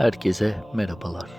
Herkese merhabalar.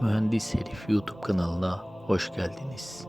Mühendis Herif YouTube kanalına hoş geldiniz.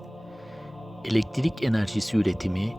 Elektrik enerjisi üretimi,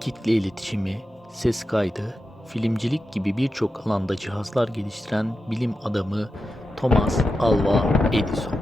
kitle iletişimi, ses kaydı, filmcilik gibi birçok alanda cihazlar geliştiren bilim adamı Thomas Alva Edison.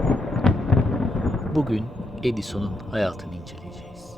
Bugün Edison'un hayatını inceleyeceğiz.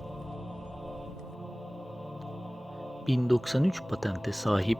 1093 patente sahip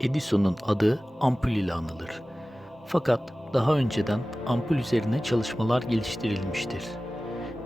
Edison'un adı ampul ile anılır. Fakat daha önceden ampul üzerine çalışmalar geliştirilmiştir.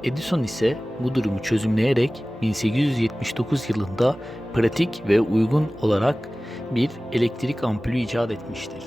Edison ise bu durumu çözümleyerek 1879 yılında pratik ve uygun olarak bir elektrik ampulü icat etmiştir.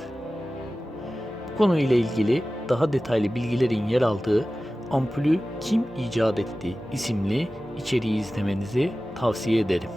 Bu konuyla ilgili daha detaylı bilgilerin yer aldığı Ampulü Kim icat etti isimli içeriği izlemenizi tavsiye ederim.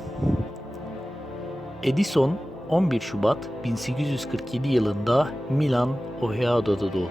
Edison 11 Şubat 1847 yılında Milan, Ohio'da doğdu.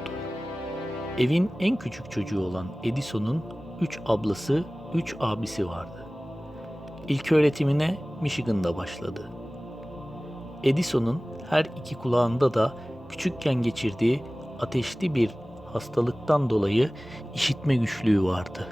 Evin en küçük çocuğu olan Edison'un 3 ablası, 3 abisi vardı. İlk öğretimine Michigan'da başladı. Edison'un her iki kulağında da küçükken geçirdiği ateşli bir hastalıktan dolayı işitme güçlüğü vardı.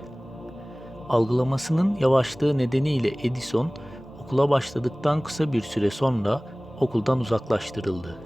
Algılamasının yavaşlığı nedeniyle Edison okula başladıktan kısa bir süre sonra okuldan uzaklaştırıldı.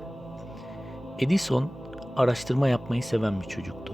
Edison araştırma yapmayı seven bir çocuktu.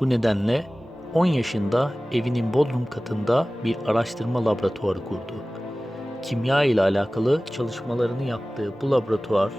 Bu nedenle 10 yaşında evinin bodrum katında bir araştırma laboratuvarı kurdu. Kimya ile alakalı çalışmalarını yaptığı bu laboratuvar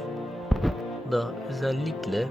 da özellikle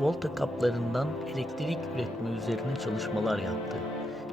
volta kaplarından elektrik üretme üzerine çalışmalar yaptı.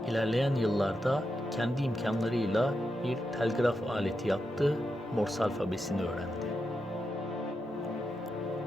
İlerleyen yıllarda kendi imkanlarıyla bir telgraf aleti yaptı, Morse alfabesini öğrendi.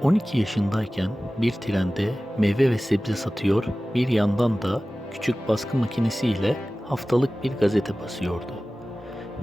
12 yaşındayken bir trende meyve ve sebze satıyor, bir yandan da küçük baskı makinesiyle haftalık bir gazete basıyordu.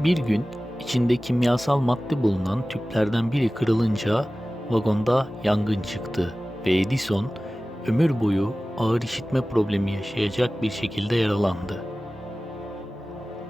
Bir gün içinde kimyasal madde bulunan tüplerden biri kırılınca vagonda yangın çıktı ve Edison ömür boyu ağır işitme problemi yaşayacak bir şekilde yaralandı.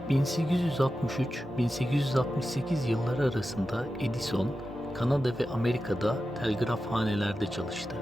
1863-1868 yılları arasında Edison, Kanada ve Amerika'da telgrafhanelerde çalıştı.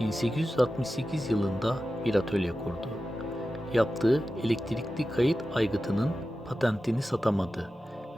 1868 yılında bir atölye kurdu. Yaptığı elektrikli kayıt aygıtının patentini satamadı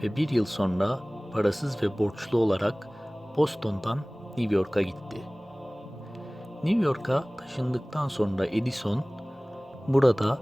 ve bir yıl sonra parasız ve borçlu olarak Boston'dan New York'a gitti. New York'a taşındıktan sonra Edison burada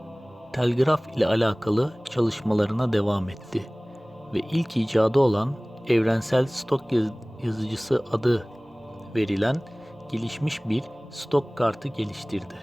telgraf ile alakalı çalışmalarına devam etti ve ilk icadı olan evrensel stok yazıcısı adı verilen gelişmiş bir stok kartı geliştirdi.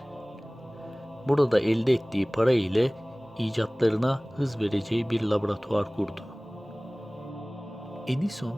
Burada elde ettiği para ile icatlarına hız vereceği bir laboratuvar kurdu. Edison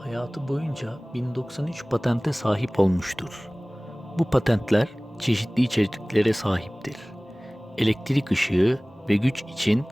hayatı boyunca 1093 patente sahip olmuştur. Bu patentler çeşitli içeriklere sahiptir. Elektrik ışığı ve güç için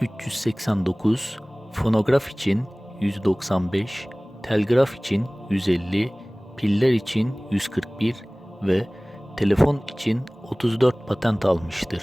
389, fonograf için 195, telgraf için 150, piller için 141 ve telefon için 34 patent almıştır.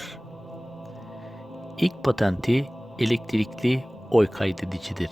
İlk patenti elektrikli oy kaydedicidir.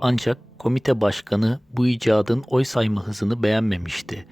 Ancak komite başkanı bu icadın oy sayma hızını beğenmemişti.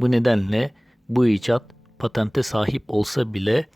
Bu nedenle bu icat patente sahip olsa bile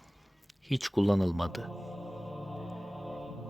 hiç kullanılmadı.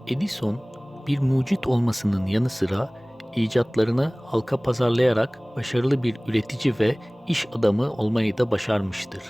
Edison bir mucit olmasının yanı sıra icatlarını halka pazarlayarak başarılı bir üretici ve iş adamı olmayı da başarmıştır.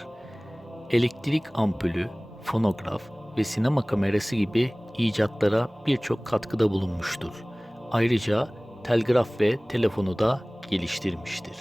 Elektrik ampulü, fonograf ve sinema kamerası gibi icatlara birçok katkıda bulunmuştur. Ayrıca telgraf ve telefonu da geliştirmiştir.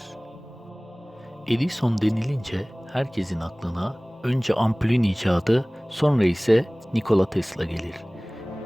Edison denilince herkesin aklına önce ampulün icadı, sonra ise Nikola Tesla gelir.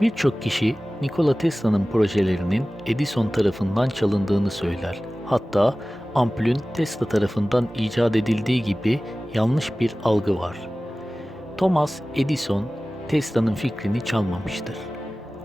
Birçok kişi Nikola Tesla'nın projelerinin Edison tarafından çalındığını söyler. Hatta ampulün Tesla tarafından icat edildiği gibi yanlış bir algı var. Thomas Edison Tesla'nın fikrini çalmamıştır.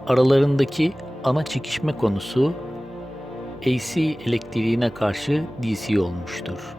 Aralarındaki ana çekişme konusu AC elektriğine karşı DC olmuştur.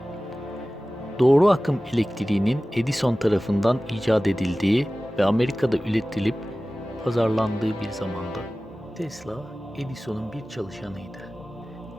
Doğru akım elektriğinin Edison tarafından icat edildiği ve Amerika'da üretilip pazarlandığı bir zamanda Tesla Edison'un bir çalışanıydı.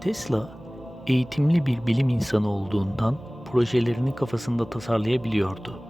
Tesla eğitimli bir bilim insanı olduğundan projelerini kafasında tasarlayabiliyordu.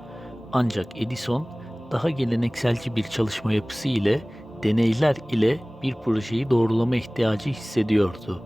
Ancak Edison daha gelenekselci bir çalışma yapısı ile deneyler ile bir projeyi doğrulama ihtiyacı hissediyordu.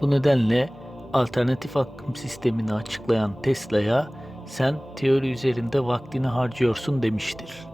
Bu nedenle alternatif akım sistemini açıklayan Tesla'ya sen teori üzerinde vaktini harcıyorsun demiştir.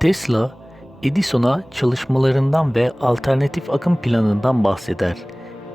Tesla, Edison'a çalışmalarından ve alternatif akım planından bahseder.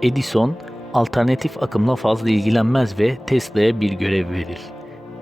Edison, alternatif akımla fazla ilgilenmez ve Tesla'ya bir görev verir.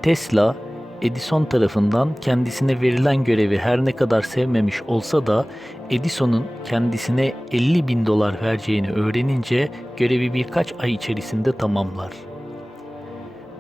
Tesla, Edison tarafından kendisine verilen görevi her ne kadar sevmemiş olsa da Edison'un kendisine 50 bin dolar vereceğini öğrenince görevi birkaç ay içerisinde tamamlar.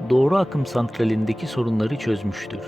Doğru akım santralindeki sorunları çözmüştür.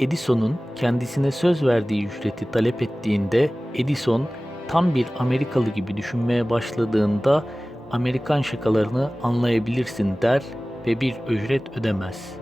Edison'un kendisine söz verdiği ücreti talep ettiğinde Edison tam bir Amerikalı gibi düşünmeye başladığında Amerikan şakalarını anlayabilirsin der ve bir ücret ödemez.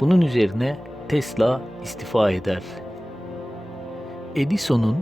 Bunun üzerine Tesla istifa eder. Edison'un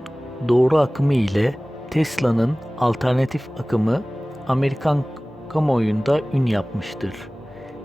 doğru akımı ile Tesla'nın alternatif akımı Amerikan kamuoyunda ün yapmıştır.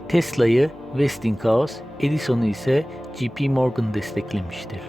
Tesla'yı Westinghouse, Edison'u ise JP Morgan desteklemiştir.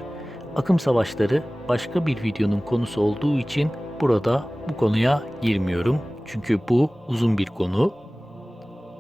Akım savaşları başka bir videonun konusu olduğu için burada bu konuya girmiyorum. Çünkü bu uzun bir konu.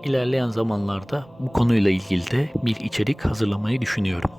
İlerleyen zamanlarda bu konuyla ilgili de bir içerik hazırlamayı düşünüyorum.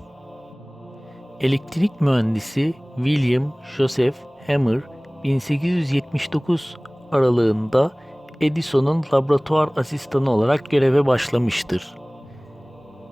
Elektrik mühendisi William Joseph Hammer 1879 aralığında Edison'un laboratuvar asistanı olarak göreve başlamıştır.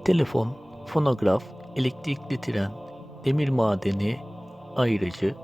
Telefon, fonograf, elektrikli tren, demir madeni, ayrıcı,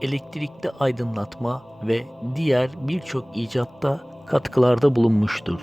elektrikli aydınlatma ve diğer birçok icatta katkılarda bulunmuştur.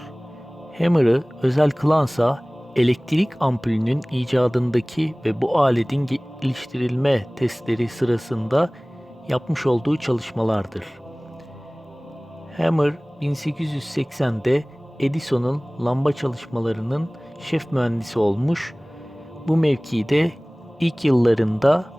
Hammer'ı özel kılansa elektrik ampulünün icadındaki ve bu aletin geliştirilme testleri sırasında yapmış olduğu çalışmalardır. Hammer 1880'de Edison'un lamba çalışmalarının şef mühendisi olmuş. Bu mevkide ilk yıllarında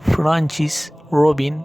Francis Robin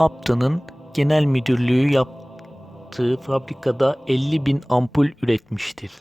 Upton'ın genel müdürlüğü yaptığı fabrikada 50 bin ampul üretmiştir.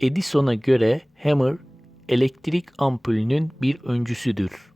Edison'a göre Hammer elektrik ampulünün bir öncüsüdür.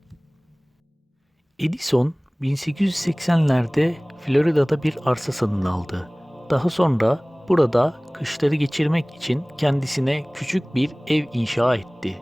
Edison 1880'lerde Florida'da bir arsa satın aldı. Daha sonra burada kışları geçirmek için kendisine küçük bir ev inşa etti.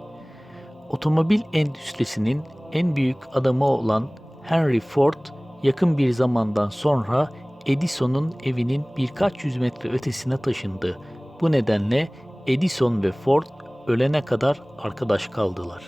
Otomobil endüstrisinin en büyük adamı olan Henry Ford yakın bir zamandan sonra Edison'un evinin birkaç yüz metre ötesine taşındı. Bu nedenle Edison ve Ford ölene kadar arkadaş kaldılar.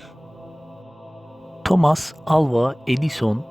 Thomas Alva Edison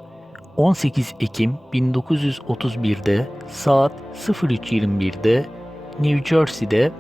18 Ekim 1931'de saat 03.21'de New Jersey'de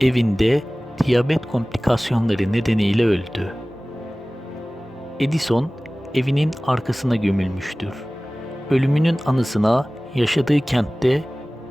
evinde diyabet komplikasyonları nedeniyle öldü. Edison evinin arkasına gömülmüştür. Ölümünün anısına yaşadığı kentte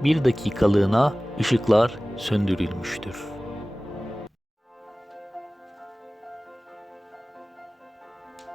bir dakikalığına ışıklar söndürülmüştür.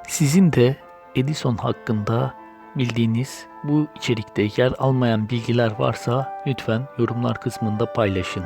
Sizin de Edison hakkında bildiğiniz bu içerikte yer almayan bilgiler varsa lütfen yorumlar kısmında paylaşın.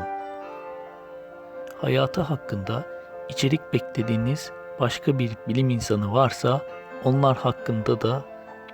Hayatı hakkında içerik beklediğiniz başka bir bilim insanı varsa onlar hakkında da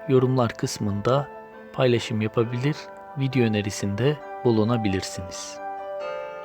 yorumlar kısmında paylaşım yapabilir, video önerisinde bulunabilirsiniz.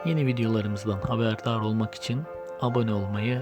Yeni videolarımızdan haberdar olmak için abone olmayı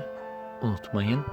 unutmayın.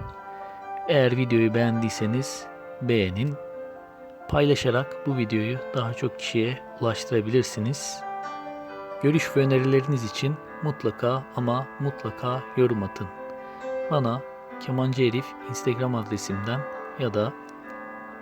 Eğer videoyu beğendiyseniz beğenin. Paylaşarak bu videoyu daha çok kişiye ulaştırabilirsiniz. Görüş ve önerileriniz için mutlaka ama mutlaka yorum atın. Bana Kemancı Herif Instagram adresimden ya da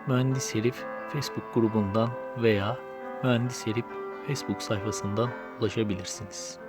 Mühendis Herif Facebook grubundan veya Mühendis Herif Facebook sayfasından ulaşabilirsiniz.